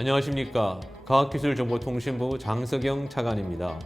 안녕하십니까. 과학기술정보통신부 장석영 차관입니다.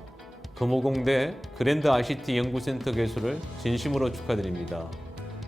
금호공대 그랜드 ICT 연구센터 개소를 진심으로 축하드립니다.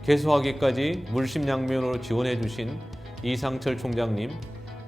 개소하기까지 물심양면으로 지원해 주신 이상철 총장님,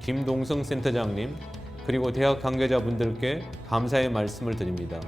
김동성 센터장님, 그리고 대학 관계자분들께 감사의 말씀을 드립니다.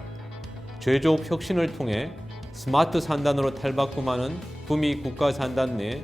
제조업 혁신을 통해 스마트 산단으로 탈바꿈하는 구미 국가 산단 내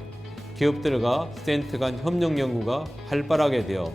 기업들과 센트 간 협력 연구가 활발하게 되어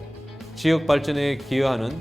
지역 발전에 기여하는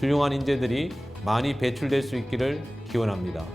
훌륭한 인재들이 많이 배출될 수 있기를 기원합니다.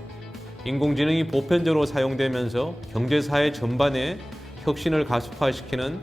인공지능이 보편적으로 사용되면서 경제사회 전반에 혁신을 가속화시키는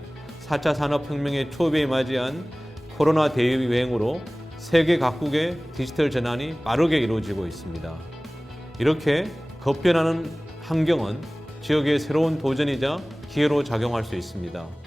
4차 산업혁명의 초비에 맞이한 코로나 대유행으로 세계 각국의 디지털 전환이 빠르게 이루어지고 있습니다. 이렇게 급변하는 환경은 지역의 새로운 도전이자 기회로 작용할 수 있습니다.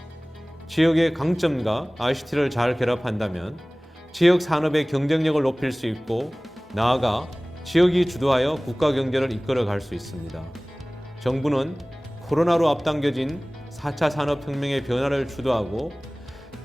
지역의 강점과 ICT를 잘 결합한다면 지역 산업의 경쟁력을 높일 수 있고 나아가 지역이 주도하여 국가 경제를 이끌어 갈 수 있습니다. 정부는 코로나로 앞당겨진 4차 산업혁명의 변화를 주도하고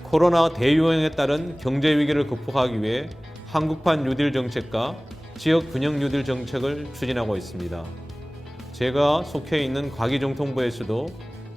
코로나 대유행에 따른 경제 위기를 극복하기 위해 한국판 뉴딜 정책과 지역 균형 뉴딜 정책을 추진하고 있습니다. 제가 속해 있는 과기정통부에서도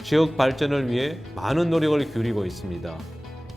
지역 발전을 위해 많은 노력을 기울이고 있습니다.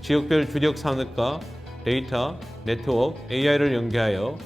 지역별 주력 산업과 데이터, 네트워크, AI를 연계하여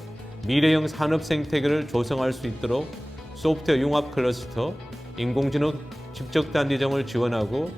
미래형 산업 생태계를 조성할 수 있도록 소프트웨어 융합 클러스터, 인공지능 집적단지점을 지원하고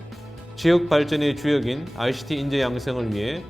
지역 발전의 주역인 ICT 인재 양성을 위해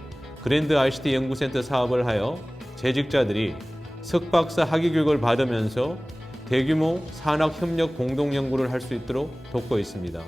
그랜드 ICT 연구센터 사업을 하여 재직자들이 석박사 학위 교육을 받으면서 대규모 산학 협력 공동 연구를 할 수 있도록 돕고 있습니다.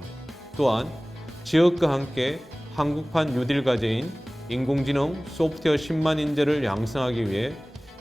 또한 지역과 함께 한국판 뉴딜 과제인 인공지능 소프트웨어 10만 인재를 양성하기 위해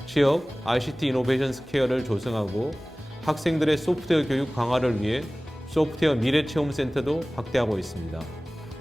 지역 ICT 이노베이션 스퀘어를 조성하고 학생들의 소프트웨어 교육 강화를 위해 소프트웨어 미래체험센터도 확대하고 있습니다.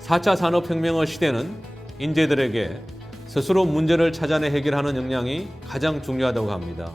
4차 산업혁명의 시대는 인재들에게 스스로 문제를 찾아내 해결하는 역량이 가장 중요하다고 합니다.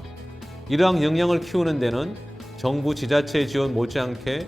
이러한 역량을 키우는 데는 정부 지자체의 지원 못지않게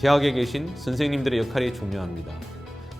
대학에 계신 선생님들의 역할이 중요합니다.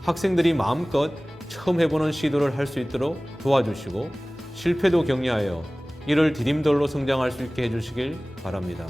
학생들이 마음껏 처음 해보는 시도를 할 수 있도록 도와주시고 실패도 격려하여 이를 디딤돌로 성장할 수 있게 해주시길 바랍니다.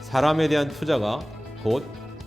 사람에 대한 투자가 곧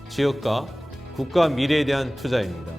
지역과 국가 미래에 대한 투자입니다.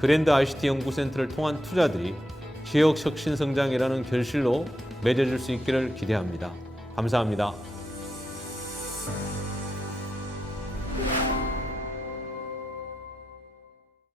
그랜드 ICT 연구센터를 통한 투자들이 지역 혁신 성장이라는 결실로 맺어질 수 있기를 기대합니다. 감사합니다.